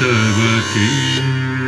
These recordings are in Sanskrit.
तव केशव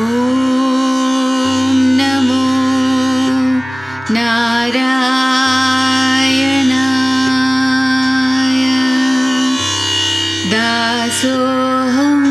ॐ नमो नारायणाय दासोऽहं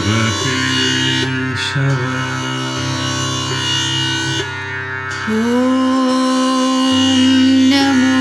केशव ॐ नमो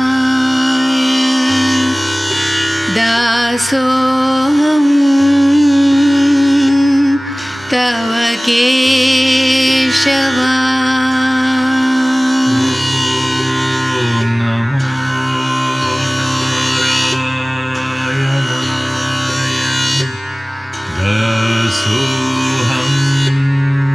नारायणाय दासोऽहं तव केशव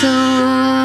So.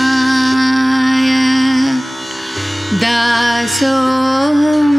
नारायणाय दासोऽहं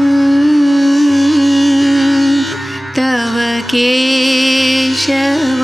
तव केशव